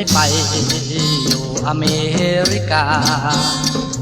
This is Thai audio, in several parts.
ไม่ไปอยู่อเมริกา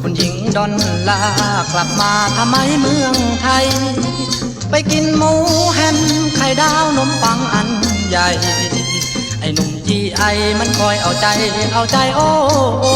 คุณหญิงดอนลากลับมาทำไมเมืองไทย ไปกินหมูแฮมไข่ดาวนมปังอันใหญ่ ไอ้หนุ่มจีไอมันคอยเอาใจเอาใจโอ้โอ้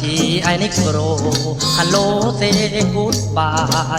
จีไอนิกโรฮัลโหลเซกูดบา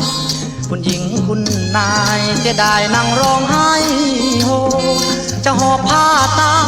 ยคุณหญิงคุณนายเสียดายนั่งร้องไห้โฮจะหอบผ้าตา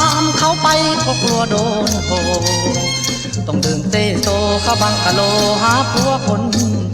เขาไปก็กลัวโดนโกต้องเดินเซโซเข้าบังกะโลหาผัวคน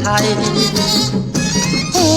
ไทยโอ้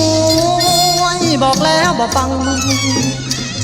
ยบอกแล้วบอกฟัง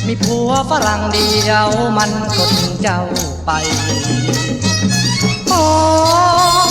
มีผัวฝรั่งเดียวมันก็ทิ้งเจ้าไปโอ้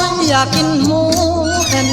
ยอยากกินหมูเห็น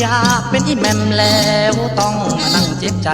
อยากเป็นอีแมมแล้วต้องมานั่งเจ็บใจ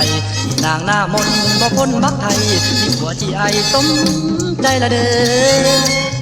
นางหน้ามนบ่พ้นบักไทยมีผัวที่ไอสมใจละเด้อ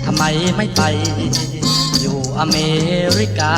ทำไมไม่ไป อยู่อเมริกา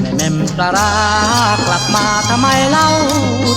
แม่แมมปลาร้ากลับมาทำไมเล่า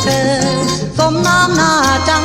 เธอ สมน้ำหน้าจัง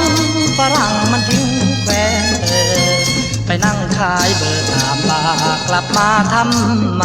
ฝรั่งมันทิ้งแฟนเธอไปนั่งขายเบอร์ตามบากลับมาทำไม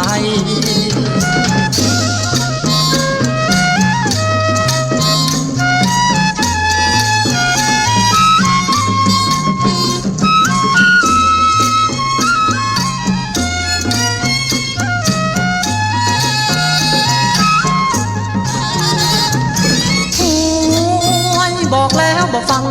บอกแล้วบอกฟัง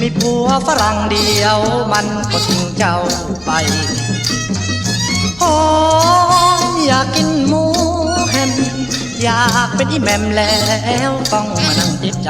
มีผัวฝรั่งเดียวมันก็ทิ้งเจ้าไปโอ้ยอยากกินหมูแฮมอยากเป็นอีแหมมแล้วต้องมานั่งเจ็บใจ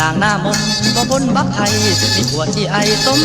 นางหน้ามนก็บนบักไทยมีผัวที่ไอสม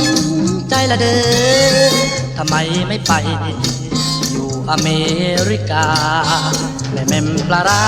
ใจละเด้อทำไมไม่ไปอยู่อเมริกาแม่แมมปลาร้า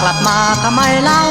กลับมาทำไมเล่า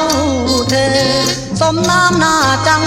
มน้ำหน้าจัง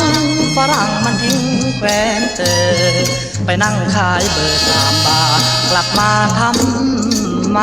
ฝรั่งมันทิ้งแควนเจอ ไปนั่งขายเบอร์สามบาทกลับมาทำไม